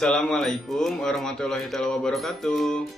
Assalamualaikum warahmatullahi wabarakatuh.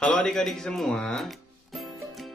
Halo adik-adik semua.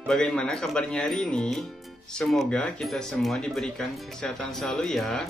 Bagaimana kabarnya hari ini? Semoga kita semua diberikan kesehatan selalu ya.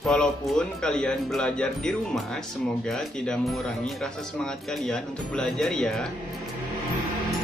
Walaupun kalian belajar di rumah Semoga tidak mengurangi rasa semangat kalian untuk belajar ya.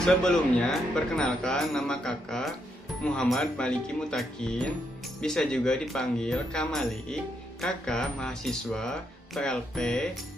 Sebelumnya, perkenalkan nama kakak Muhammad Maliki Mutakin. Bisa juga dipanggil Kamalik Kakak mahasiswa PLP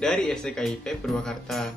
dari STKIP Purwakarta.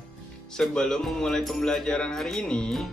Sebelum memulai pembelajaran hari ini,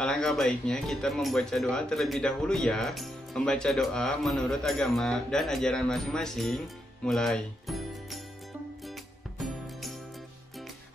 alangkah baiknya kita membaca doa terlebih dahulu ya. Membaca doa menurut agama dan ajaran masing-masing. Mulai.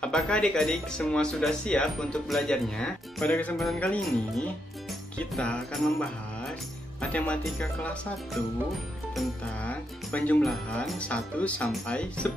Apakah adik-adik semua sudah siap untuk belajarnya? Pada kesempatan kali ini, kita akan membahas matematika kelas 1 tentang penjumlahan 1 sampai 10.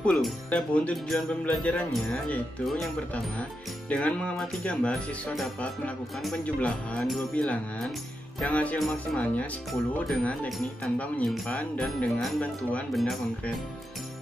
Adapun tujuan pembelajarannya yaitu yang pertama, dengan mengamati gambar siswa dapat melakukan penjumlahan dua bilangan yang hasil maksimalnya 10 dengan teknik tanpa menyimpan dan dengan bantuan benda konkret.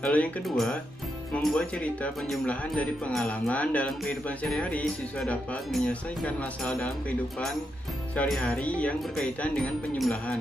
Lalu yang kedua, membuat cerita penjumlahan dari pengalaman dalam kehidupan sehari-hari siswa dapat menyelesaikan masalah dalam kehidupan sehari-hari yang berkaitan dengan penjumlahan.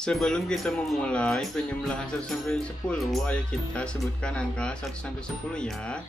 Sebelum kita memulai penjumlahan 1 sampai 10, ayo kita sebutkan angka 1 sampai 10 ya.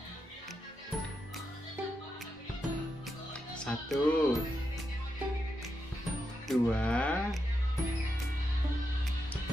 1 2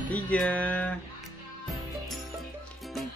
3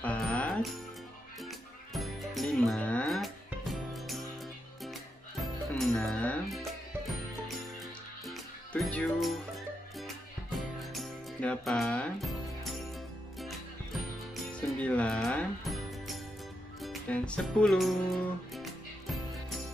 4 5 6 7 delapan, sembilan, dan sepuluh.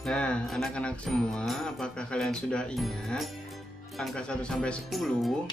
Nah, anak-anak semua, apakah kalian sudah ingat angka 1 sampai 10?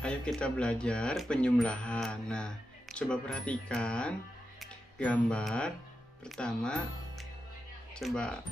Ayo kita belajar penjumlahan. Nah, coba perhatikan gambar pertama. Coba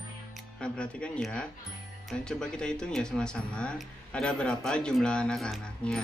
kalian perhatikan ya. Dan coba kita hitung ya sama-sama. Ada berapa jumlah anak-anaknya?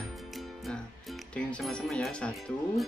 Nah, dengan sama-sama ya. Satu,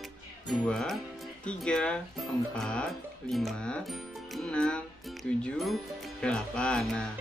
dua, tiga, empat, lima, enam, tujuh, delapan. Nah,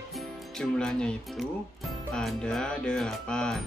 jumlahnya itu ada delapan.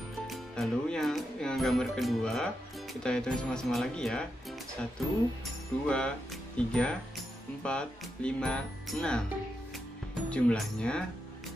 Lalu yang, yang gambar kedua kita hitung sama-sama lagi ya. Satu, dua, tiga, empat, lima, enam. Jumlahnya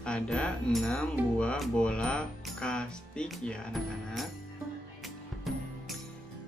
ada enam buah bola kastik ya anak-anak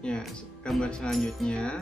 Ya, gambar selanjutnya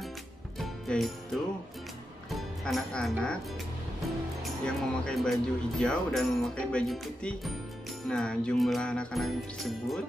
yaitu anak-anak yang memakai baju hijau dan memakai baju putih. Nah, jumlah anak-anak tersebut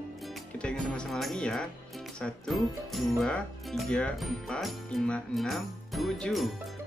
kita ingin sama-sama lagi ya. 1, 2, 3, 4, 5, 6, 7.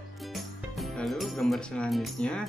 Lalu gambar selanjutnya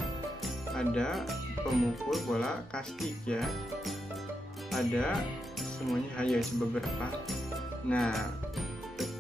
ada pemukul bola kastik ya. Ada semuanya hanya beberapa. Nah,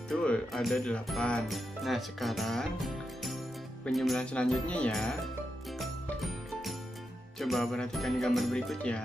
Betul, ada 8. Nah, sekarang penjumlahan selanjutnya ya. Coba perhatikan gambar berikut ya.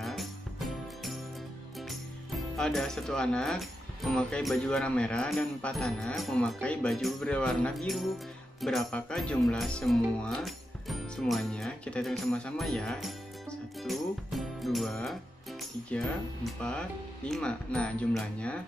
Ada satu anak memakai baju warna merah dan empat anak memakai baju berwarna biru. Berapakah jumlah semua? Semuanya kita hitung sama-sama ya. Satu, dua, tiga, empat, lima. Nah, jumlahnya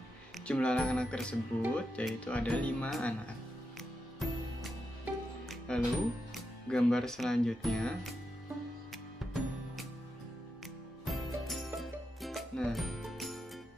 Jumlah anak-anak tersebut yaitu ada lima anak. Lalu gambar selanjutnya. Nah,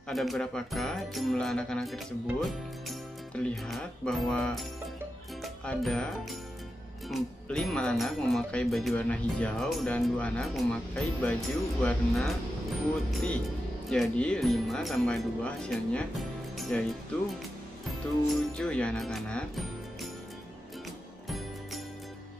ada berapakah jumlah anak-anak tersebut? Terlihat bahwa ada lima anak memakai baju warna hijau dan dua anak memakai baju warna putih. Jadi 5 tambah 2 hasilnya yaitu 7 ya anak-anak.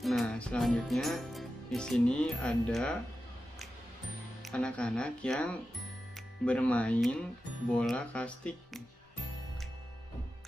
Nah, selanjutnya di sini ada anak-anak yang bermain bola kastik.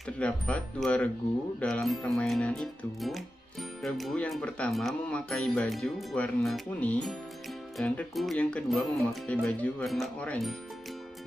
Terdapat dua regu dalam permainan itu. Regu yang pertama memakai baju warna kuning dan regu yang kedua memakai baju warna oranye.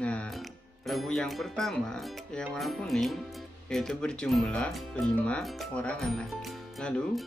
Nah, Regu yang pertama yang warna kuning yaitu berjumlah 5 orang anak. Lalu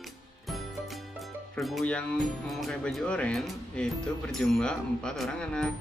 regu yang memakai baju oranye itu berjumlah 4 orang anak.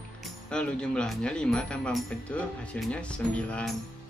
Lalu jumlahnya 5 tambah 4 itu hasilnya 9.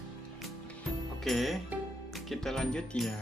Oke, kita lanjut ya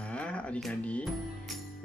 adik-adik.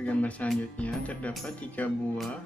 Gambar selanjutnya terdapat tiga buah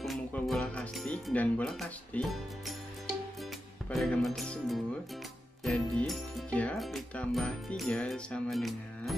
pemukul bola kastik dan bola kastik pada gambar tersebut. Jadi 3 ditambah 3 sama dengan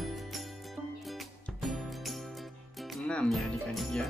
6 ya adik-adik ya.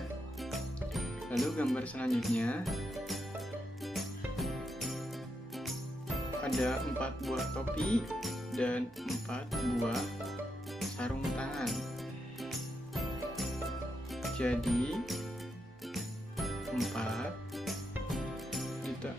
Lalu gambar selanjutnya ada empat buah topi dan empat buah sarung tangan. Jadi 4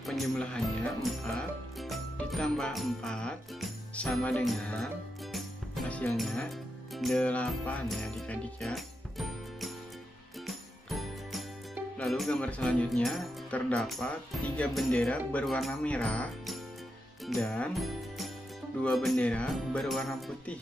penjumlahannya 4 ditambah 4 sama dengan hasilnya 8 ya adik-adik ya Lalu gambar selanjutnya terdapat tiga bendera berwarna merah dan dua bendera berwarna putih.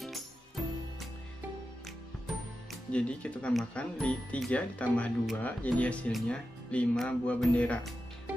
Jadi kita tambahkan 3 ditambah 2 jadi hasilnya 5 buah bendera.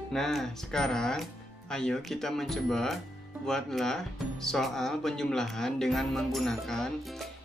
Nah, sekarang ayo kita mencoba buatlah soal penjumlahan dengan menggunakan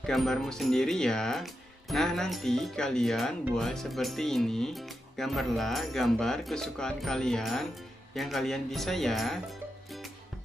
gambarmu sendiri ya. Nah, nanti kalian buat seperti ini Gambarlah gambar kesukaan kalian yang kalian bisa ya.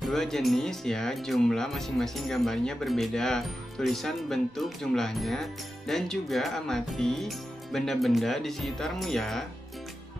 Dua jenis ya, jumlah masing-masing gambarnya berbeda, tulisan bentuk jumlahnya, dan juga amati benda-benda di sekitarmu ya.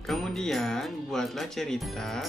Kemudian buatlah cerita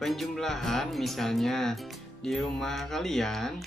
penjumlahan misalnya di rumah kalian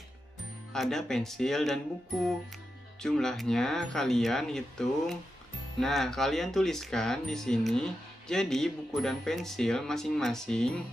ada pensil dan buku. Jumlahnya kalian hitung Nah, kalian tuliskan di sini. Jadi, buku dan pensil masing-masing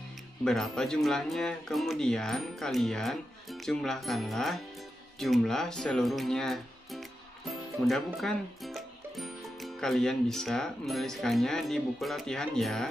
berapa jumlahnya. Kemudian, kalian jumlahkanlah jumlah seluruhnya. Mudah bukan? Kalian bisa menuliskannya di buku latihan ya.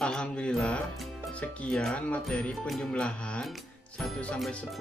Alhamdulillah, sekian materi penjumlahan 1 sampai 10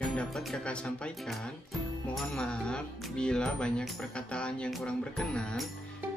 yang dapat Kakak sampaikan. Mohon maaf bila banyak perkataan yang kurang berkenan.